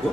দিব।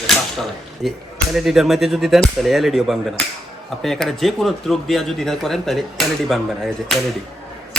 যে পাঁচটা লাইট এলইডিটার মধ্যে যদি দেন তাহলে এলইডিও ভাঙবে না। আপনি এখানে যে কোনো ত্রুক দিয়া যদি করেন তাহলে এলইডি ভাঙবে না এই যে এলইডি।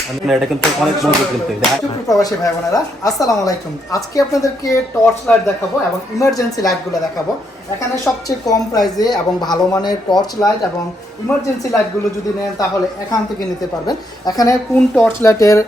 আমি এটা কিন্তু অনেক মজবুত কিন্তু প্রবাসী ভাই বোনেরা আসসালামু আলাইকুম। আজকে আপনাদেরকে টর্চ লাইট দেখাবো এবং ইমার্জেন্সি লাইটগুলো দেখাবো। এখানে সবচেয়ে কম প্রাইসে এবং ভালো মানের টর্চ লাইট এবং ইমার্জেন্সি লাইটগুলো যদি নেন, তাহলে এখান থেকে নিতে পারবেন। এখানে কোন টর্চ লাইটের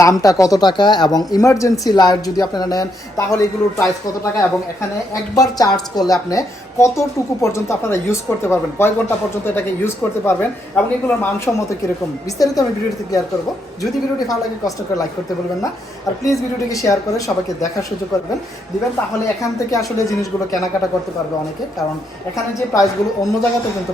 দামটা কত টাকা এবং ইমার্জেন্সি লাইট যদি আপনারা নেন, তাহলে এগুলোর প্রাইস কত টাকা এবং এখানে একবার চার্জ করলে আপনি কতটুকু পর্যন্ত আপনারা ইউজ করতে পারবেন? কয় ঘণ্টা পর্যন্ত এটাকে ইউজ করতে পারবেন এবং এগুলোর মানসম্মত কীরকম? বিস্তারিত আমি ভিডিওটিতে ক্লিয়ার করব। যদি ভিডিওটি ভালো লাগে, কষ্ট করে লাইক করতে বলবেন না। আর প্লিজ ভিডিওটিকে শেয়ার করে সবাইকে দেখার সুযোগ করবেন দিবেন, তাহলে এখান থেকে আসলে জিনিসগুলো কেনাকাটা করতে পারবে অনেকে কারণ এখানে যে প্রাইসগুলো অন্য জায়গাতে কিন্তু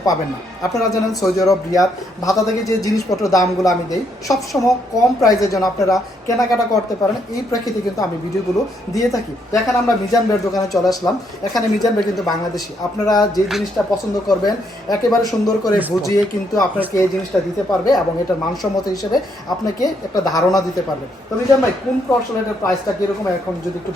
পাবেন না। আপনারা জানেন সৌদি আরব রিয়াদ ভাতা থেকে যে জিনিসপত্র দামগুলো আমি দিই সবসময় কম প্রাইসের জন্য আপনারা কেনাকাটা করতে পারেন। এই প্রেক্ষিতে কিন্তু আমি ভিডিওগুলো দিয়ে থাকি। তো এখানে আমরা মিজান বের দোকানে চলে আসলাম। এখানে মিজান বের কিন্তু বাংলাদেশি। আপনারা যে জিনিসটা পছন্দ করবেন একেবারে সুন্দর করে বুঝিয়ে কিন্তু আপনাকে এই জিনিসটা দিতে পারবে এবং এটার মানসম্মত হিসেবে আপনাকে একটা ধারণা দিতে পারবে। তো মিজান ভাই কোন টর্চলাইটের প্রাইসটা কীরকম? এখন যদি একটু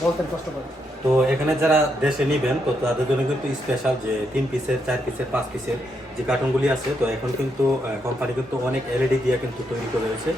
বলতেন কষ্ট করে। তো এখানে যারা দেশে নিবেন, তো তাদের জন্য কিন্তু স্পেশাল যে তিন পিসের চার পিসের পাঁচ পিসের যে কার্টুনগুলি আছে, তো এখন কিন্তু কোম্পানি কিন্তু অনেক এলইডি দিয়ে কিন্তু তৈরি করে রয়েছে।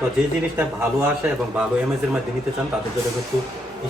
তো যে জিনিসটা ভালো আসে এবং ভালো এমএজের মধ্যে নিতে চান, তাদের জন্য কিন্তু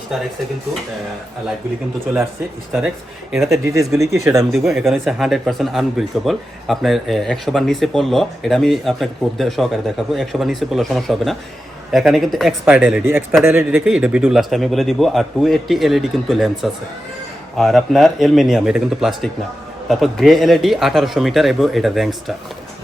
স্টার এক্সে কিন্তু লাইটগুলি কিন্তু চলে আসছে স্টার এক্স এটাতে ডিটেলসগুলি কি সেটা আমি দিব। এখানে হচ্ছে হান্ড্রেড পার্সেন্ট আনব্রেকেবল আপনার একশো বার নিচে পড়ল, এটা আমি আপনাকে প্রুফ সহকারে দেখাবো। একশো বার নিচে পড়ল সমস্যা হবে না। এখানে কিন্তু এক্সপায়ার্ড এলইডি এক্সপায়ার্ড এলইডি রেখে এটা ভিডিও লাস্ট আমি বলে দিব। আর টু এইটটি এলইডি কিন্তু লেন্স আছে। আর আপনার অ্যালুমিনিয়াম এটা কিন্তু প্লাস্টিক না। তারপর গ্রে এলইডি আঠারোশো মিটার এবং এটা র্যাঙ্কসটা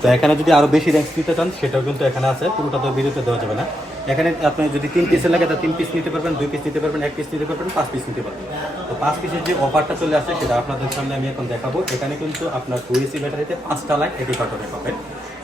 তো এখানে যদি আরও বেশি র্যাঙ্কস দিতে চান, সেটাও কিন্তু এখানে আছে। পুরোটা তো ভিডিওতে দেওয়া যাবে না। এখানে আপনি যদি তিন পিসের লাগে, তা তিন পিস নিতে পারবেন, দুই পিস নিতে পারবেন, এক পিস নিতে পারবেন, পাঁচ পিস নিতে পারবেন। তো পাঁচ পিসের যে অফারটা চলে আসে, সেটা আপনাদের সামনে আমি এখন দেখাবো। এখানে কিন্তু আপনার টু এসি ব্যাটারিতে পাঁচটা লাইট এটি কাটরে পাবেন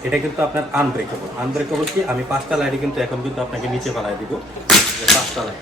এটা কিন্তু আপনার আনব্রেকেবল আনব্রেকেবল কি? আমি পাঁচটা লাইটই কিন্তু এখন কিন্তু আপনাকে নিচে পালাই দিব। পাঁচটা লাইট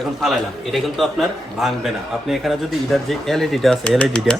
এখন ফালাইলাম। এটা কিন্তু আপনার ভাঙবে না। আপনি এখানে যদি এটার যে এলইডিটা আছে এলইডিটা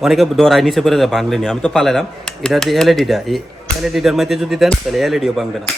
অনেকে ডরাই নিচে পড়ে যায় ভাঙলেনি আমি তো ফালাইলাম এটা যে এলইডিটা এই এলইডিটার মধ্যে যদি দেন তাহলে এলইডিও ভাঙবে না।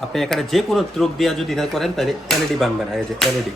আপনি এখানে যে কোনো ত্রুক দিয়ে যদি করেন তাহলে এলইডি ভাঙবে না এই যে এলইডি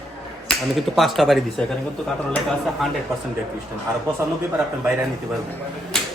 আমি কিন্তু পাঁচটা বাড়ি দিচ্ছি এখানে কিন্তু কাটার লেখা আছে হান্ড্রেড পার্সেন্ট ডেপ্রিস্টেন্ট আর পঁচানব্বই বার আপনি বাইরে নিতে পারবেন।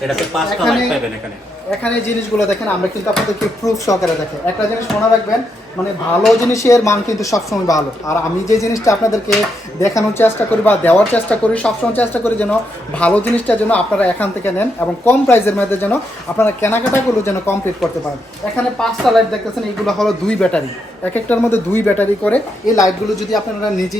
এটাতে পাঁচটা এখানে- লাইট পাবেন এখানে। এখানে জিনিসগুলো দেখেন আমরা কিন্তু আপনাদেরকে প্রুফ সহকারে দেখেন একটা জিনিস মনে রাখবেন মানে ভালো জিনিসের মান কিন্তু সবসময় ভালো। আর আমি যে জিনিসটা আপনাদেরকে দেখানোর চেষ্টা করি বা দেওয়ার চেষ্টা করি সবসময় চেষ্টা করি যেন ভালো জিনিসটা যেন আপনারা এখান থেকে নেন এবং কম প্রাইসের মধ্যে যেন আপনারা কেনাকাটাগুলো যেন কমপ্লিট করতে পারেন। এখানে পাঁচটা লাইট দেখতেছেন এইগুলো হলো দুই ব্যাটারি এক একটার মধ্যে দুই ব্যাটারি করে এই লাইটগুলো যদি আপনারা নিজে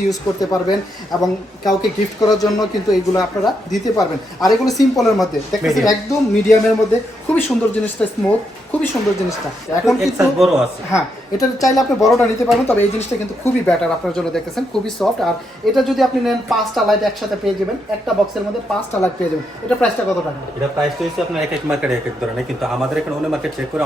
ইউজ করতে পারবেন এবং কাউকে গিফট করার জন্য কিন্তু এইগুলো আপনারা দিতে পারবেন। আর এগুলো সিম্পলের মধ্যে দেখতেছেন একদম মিডিয়ামের মধ্যে। খুবই সুন্দর জিনিসটা স্মুথ খুবই সুন্দর জিনিসটা। এখন কিন্তু বড় আছে। হ্যাঁ এটা চাইলে আপনি বড়টা নিতে পারবেন তবে এই জিনিসটা কিন্তু খুবই ব্যাটার আপনার জন্য দেখতেছেন খুবই সফট আর এটা যদি আপনি নেন পাঁচটা লাইট একসাথে পেয়ে যাবেন একটা বক্সের মধ্যে পাঁচটা লাইট পেয়ে যাবেন। এটা প্রাইসটা কত টাকা? এটা প্রাইস হচ্ছে আপনার এক এক মার্কেটে এক এক ধরনের কিন্তু আমাদের এখানে অন্য মার্কেট চেক করে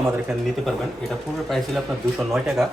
আমাদের এখানে নিতে পারবেন। এটা পুরো প্রাইস ছিল আপনার দুশো নয় টাকা।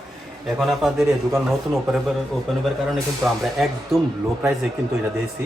এখন আপনাদের এই দোকান নতুন ওপেন ওপেন হবার কারণে কিন্তু আমরা একদম লো প্রাইসে কিন্তু এটা দিয়েছি।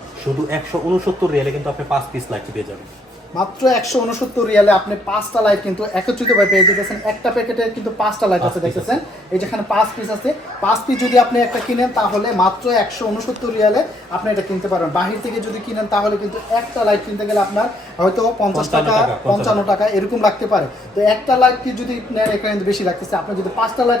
শুধু একশো উনসত্তর রিয়ালে কিন্তু আপনি পাঁচ পিস লাইট পেয়ে যাবেন। মাত্র একশো উনসত্তর রিয়ালে আপনি পাঁচটা লাইট কিন্তু একত্রিত ভাবে পেয়ে যেতেছেন। একটা প্যাকেটে কিন্তু পাঁচটা লাইট আছে দেখতেছেন? এই যেখানে পাঁচ পিস আছে। পাঁচ পিস যদি আপনি একটা কিনেন তাহলে মাত্র একশো উনসত্তর রিয়ালে আপনি এটা কিনতে পারবেন। বাহির থেকে যদি কিনেন তাহলে কিন্তু একটা লাইট কিনতে গেলে আপনার হয়তো পঞ্চাশ টাকা পঞ্চান্ন টাকা এরকম লাগতে পারে। তো একটা লাইট কি যদি নেন এখানে কিন্তু বেশি লাগতেছে আপনি যদি পাঁচটা লাইট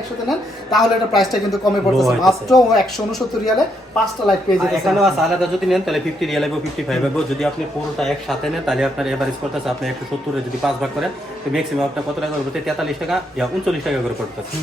একসাথে নেন তাহলে এটা প্রাইসটা কিন্তু কমে পড়তেছে। মাত্র একশো উনসত্তর রিয়ালে পাঁচটা লাইট পেয়ে আর যেতেছেন এখানেও আলাদা যদি নেন তাহলে ফিফটি রিয়াল ফিফটি ফাইভ যদি আপনি পুরোটা একসাথে নেন তাহলে আপনার এভারেজ করতেছে আপনি একশো সত্তরে যদি পাঁচ ভাগ করেন তো ম্যাক্সিমাম আপনার কত টাকা করবে তেতাল্লিশ টাকা ইয়া উনচল্লিশ টাকা করে পড়তেছে।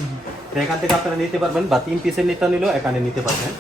তো এখান থেকে আপনারা নিতে পারবেন বা তিন পিসের নিতে নিলেও এখানে নিতে পারবেন।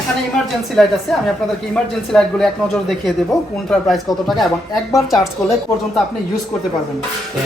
এখানে ইমার্জেন্সি লাইট আছে আমি আপনাদেরকে ইমার্জেন্সি লাইটগুলো এক নজর দেখিয়ে দেবো কোনটার প্রাইস কত টাকা এবং একবার চার্জ করলে পর্যন্ত আপনি ইউজ করতে পারবেন।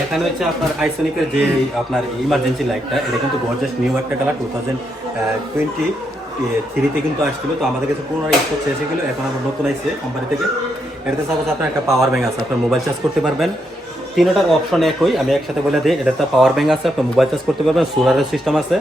এখানে হচ্ছে আপনার আইসোনিকের যে আপনার ইমার্জেন্সি লাইটটা এটা কিন্তু গর্জাস নিউ একটা কালার টু থাউজেন্ড টোয়েন্টি থ্রিতে কিন্তু আসছিল তো আমাদের কাছে পুনরায় স্টক শেষ হয়ে গেলো এখন আবার নতুন আসছে কোম্পানি থেকে। এটাতে সাপোজ আপনার একটা পাওয়ার ব্যাঙ্ক আছে, আপনার মোবাইল চার্জ করতে পারবেন। তিনটার অপশন একই, আমি একসাথে বলে দিই, এটাতে পাওয়ার ব্যাঙ্ক আছে, আপনার মোবাইল চার্জ করতে পারবেন সোলারের সিস্টেম আছে।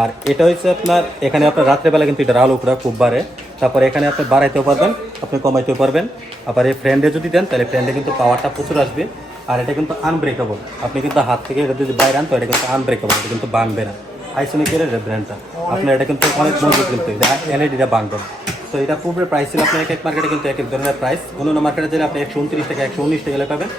আর এটা হচ্ছে আপনার, এখানে আপনার রাত্রেবেলা কিন্তু এটা আলো পুরা খুব বাড়ে। তারপরে এখানে আপনি বাড়াইতেও পারবেন, আপনি কমাইতেও পারবেন। আবার এই ফ্রেন্ডে যদি দেন, তাহলে ফ্রেন্ডে কিন্তু পাওয়ারটা প্রচুর আসবে। আর এটা কিন্তু আনব্রেকেবল আপনি কিন্তু হাত থেকে এটা যদি বাইরে আন তো এটা কিন্তু আনব্রেকেবল এটা কিন্তু ভাঙবে না। আইসোনিকের ব্র্যান্ডটা আপনার এটা কিন্তু অনেক মজবুত কিন্তু এলইডিটা ভাঙবে না। তো এটা পূর্বের প্রাইস ছিল আপনার এক এক মার্কেটে কিন্তু এক এক ধরনের প্রাইস অন্য মার্কেটে গেলে আপনি একশো উনত্রিশ টাকা একশো উনিশ টাকা পাবেন।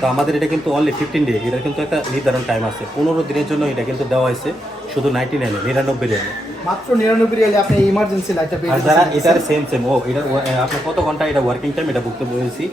তো আমাদের এটা কিন্তু অনলি ফিফটিন ডে এটা কিন্তু একটা নির্ধারণ টাইম আছে। পনেরো দিনের জন্য এটা কিন্তু দেওয়া হয়েছে। শুধু নাইনটি নাইনে নিরানব্বই রিয়ালে মাত্র নিরানব্বই রিয়ালে আপনি ইমার্জেন্সি লাইটটা পেয়ে আর যারা এটার সেম সেম ও এটা আপনার কত ঘণ্টা এটা ওয়ার্কিং টাইম এটা বুঝতে বলেছি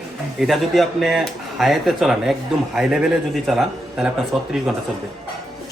এটা যদি আপনি হাইতে চালান একদম হাই লেভেলে যদি চালান তাহলে আপনার ছত্রিশ ঘণ্টা চলবে।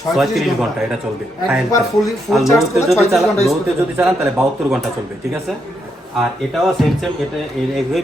36 ছয়ত্রিশ ঘণ্টা। এটা চলবে। একবার আর লোতে যদি চালান লোতে যদি চালান তাহলে বাহাত্তর ঘণ্টা চলবে ঠিক আছে? আর এটাও সেম সেম এটা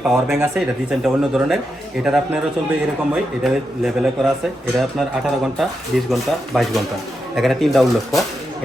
পাওয়ার ব্যাঙ্ক আছে, এটা ডিজাইনটা অন্য ধরনের। এটার আপনারও চলবে এরকম ওই এটা লেভেলে করা আছে। এটা আপনার আঠারো ঘণ্টা, বিশ ঘণ্টা, বাইশ ঘণ্টা। এখানে তিনটা উল্লেখ্য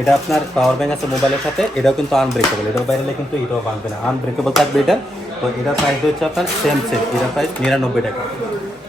এটা আপনার পাওয়ার ব্যাঙ্ক আছে মোবাইলের সাথে, এটাও কিন্তু আনব্রেকেবল এটাও বাইরে কিন্তু এটাও ভাঙবে না। আনব্রেকেবল থাকবে এটা। তো এটার প্রাইস হচ্ছে আপনার সেম সেম এটার প্রাইস নিরানব্বই টাকা।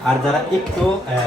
আর যারা একটু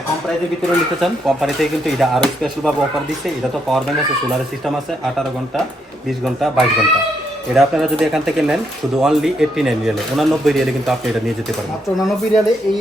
কম প্রাইসের ভিতরে নিতে চান কোম্পানি থেকে কিন্তু এটা আরও স্পেশালভাবে অফার দিচ্ছে। এটা তো পাওয়ার ব্যাঙ্ক আছে সোলার সিস্টেম আছে, আঠারো ঘণ্টা, বিশ ঘণ্টা, বাইশ ঘণ্টা। এটা আপনারা যদি এখান থেকে নেন শুধু অনলি এইটটি নাইন রিয়ালে উনানব্বই রিয়ালে কিন্তু আপনি এটা নিয়ে যেতে পারবেন। মাত্র উনানব্বই রিয়ালে এই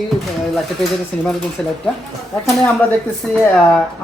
লাইটটা পেয়ে যাচ্ছেন ইমার্জেন্সি লাইটটা এখানে আমরা দেখতেছি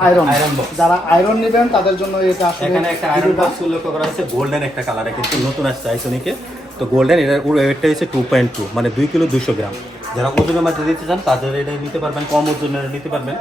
আয়রন box। যারা আয়রন নেবেন তাদের জন্য এটা আসলে এখানে একটা আয়রন বক্স উল্লেখ করা হচ্ছে গোল্ডেন একটা কালারে কিন্তু নতুন আসছে আইসনিকে। তো গোল্ডেন এটার ওয়েটটা হচ্ছে টু পয়েন্ট টু মানে দুই কিলো দুশো গ্রাম। যারা ওজনের মাঝে দিতে চান তাদের এটা নিতে পারবেন কম ওজনের নিতে পারবেন।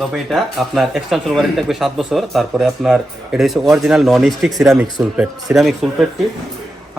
তবে এটা আপনার এক্সটেনশন ওয়ারেন্টি থাকবে সাত বছর, তারপরে আপনার এটা হচ্ছে অরিজিনাল নন স্টিক সিরামিক সুলপেট সিরামিক সুলপেটটি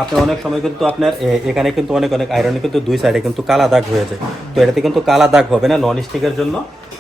আপনি অনেক সময় কিন্তু আপনার এখানে কিন্তু অনেক অনেক আয়রনে কিন্তু দুই সাইডে কিন্তু কালা দাগ হয়ে যায়। তো এটাতে কিন্তু কালা দাগ হবে না নন স্টিকের জন্য।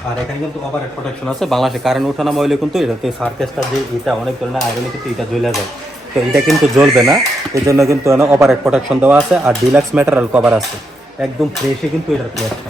আর এখানে কিন্তু ওভার প্রোটেকশন আছে। বাংলাদেশে কারেন্ট ওঠানামা হইলে কিন্তু এটাতে সার্কেসটা যে এটা অনেক ধরনের আয়রনে কিন্তু এটা জ্বলে যায়। তো এটা কিন্তু জ্বলবে না। এর জন্য কিন্তু ওভার প্রোটেকশন দেওয়া আছে আর ডিলাক্স ম্যাটেরিয়াল কভার আছে। একদম ফ্রেশই কিন্তু এটার প্লেসটা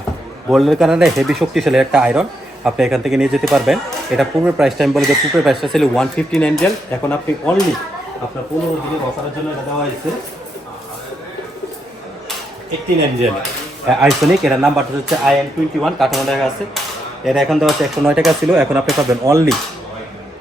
গোল্ডের কারণে হেভি শক্তিশালী একটা আয়রন আপনি এখান থেকে নিয়ে যেতে পারবেন। এটা পূর্বের প্রাইসটা আমি বলে যে পূর্বের প্রাইসটা ছিল ওয়ান ফিফটি নাইন এখন আপনি অনলি আপনার পনেরো দিনের অফারের জন্য এটা দেওয়া হয়েছে। এইটটি নাইন জেন আইসনিক, এটার নাম্বারটা হচ্ছে আই এন টোয়েন্টি ওয়ান কাঠামো টাকা আছে। এটা এখন দেওয়া হচ্ছে একশো নয় টাকা ছিল। এখন আপনি পাবেন অনলি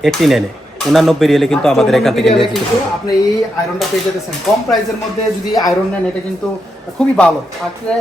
এইটটি নাইনে উনানব্বই রিয়েলে কিন্তু আমাদের এখান থেকে নিয়ে যেতে আপনি এই আয়রনটা পেয়ে যেতেছেন কম প্রাইসের মধ্যে যদি আয়রন নেন এটা কিন্তু খুবই ভালো।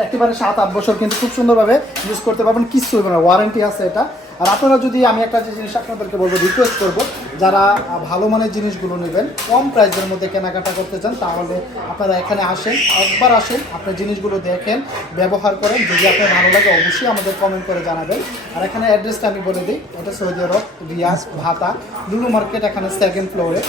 একেবারে সাত আট বছর কিন্তু খুব সুন্দরভাবে ইউজ করতে পারবেন। কিছু হবে না। ওয়ারেন্টি আছে এটা। আর আপনারা যদি আমি একটা যে জিনিস আপনাদেরকে বলব রিকোয়েস্ট করব, যারা ভালো মানের জিনিসগুলো নেবেন, কম প্রাইসের মধ্যে কেনাকাটা করতে চান, তাহলে আপনারা এখানে আসেন, একবার আসেন, আপনার জিনিসগুলো দেখেন, ব্যবহার করেন, যদি আপনার ভালো লাগে, অবশ্যই আমাদের কমেন্ট করে জানাবেন। আর এখানে অ্যাড্রেসটা আমি বলে দিই, এটা সৌদি আরব, রিয়াজ, ভাতা, লুলু মার্কেট এখানে সেকেন্ড ফ্লোরে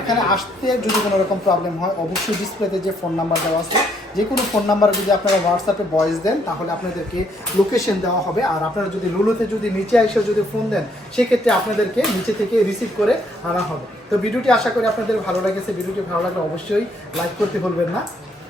এখানে আসতে যদি কোনো রকম প্রবলেম হয়, অবশ্যই ডিসপ্লেতে যে ফোন নাম্বার দেওয়া আছে যে কোনো ফোন নাম্বার যদি আপনারা হোয়াটসঅ্যাপে ভয়েস দেন, তাহলে আপনাদেরকে লোকেশন দেওয়া হবে। আর আপনারা যদি লুলুতে যদি নিচে এসে যদি ফোন দেন, সেক্ষেত্রে আপনাদেরকে নিচে থেকে রিসিভ করে আনা হবে। তো ভিডিওটি আশা করি আপনাদের ভালো লাগেছে। ভিডিওটি ভালো লাগলে অবশ্যই লাইক করতে ভুলবেন না।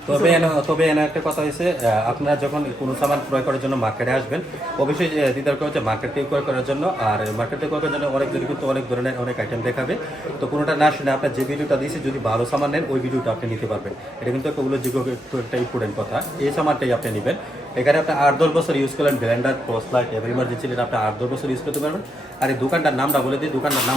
তবে তবে এনে একটা কথা হয়েছে আপনারা যখন কোনো সামান ক্রয় করার জন্য মার্কেটে আসবেন, অবশ্যই করা হচ্ছে মার্কেট থেকে ক্রয় করার জন্য, আর মার্কেট থেকে ক্রয় করার জন্য অনেক কিন্তু অনেক ধরনের, অনেক আইটেম দেখাবে। তো কোনোটা না শুনে আপনার যে ভিডিওটা দিয়েছে, যদি ভালো সামান নেন, ওই ভিডিওটা আপনি নিতে পারবেন। এটা কিন্তু একটা উল্লেখযোগ্য একটা ইম্পর্টেন্ট কথা। এই সামানটাই আপনি নেবেন। এখানে আপনি আট দশ বছর ইউজ করলেন ব্লেন্ডার ক্রস লাইট এবার ইমার্জেন্সি আপনি আট দশ বছর ইউজ করতে পারবেন। আর এই দোকানটার নামটা বলে দিই, দোকানটার নাম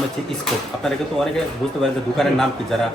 হচ্ছে স্পোর্ট আপনারা কিন্তু অনেকে বুঝতে পারেন যে দোকানের নাম কি, যারা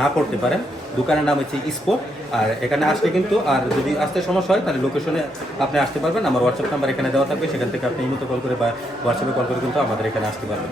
না পড়তে পারেন, দোকানের নাম হচ্ছে স্পোর্ট আর এখানে আসলে কিন্তু, আর যদি আসতে সমস্যা হয়, তাহলে লোকেশনে আপনি আসতে পারবেন। আমার হোয়াটসঅ্যাপ নাম্বার এখানে দেওয়া থাকবে, সেখান থেকে আপনি ইমোতে কল করে বা হোয়াটসঅ্যাপে কল করে কিন্তু আমাদের এখানে আসতে পারবেন।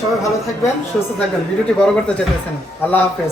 সবাই ভালো থাকবেন, সুস্থ থাকবেন। ভিডিওটি বড় করতে চাইতেছেন আল্লাহ হাফেজ।